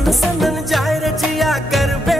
संग संदन जाय रचिया कर बे।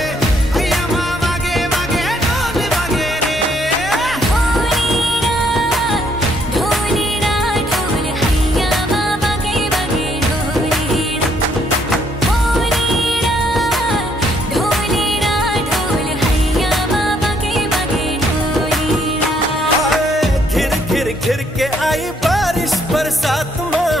फिर के आई बारिश बरसात माँ।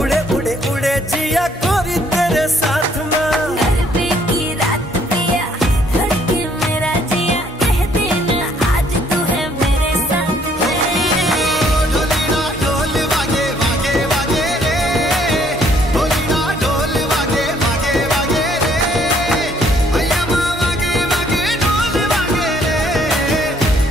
उड़े उड़े उड़े जिया गोरी तेरे साथ।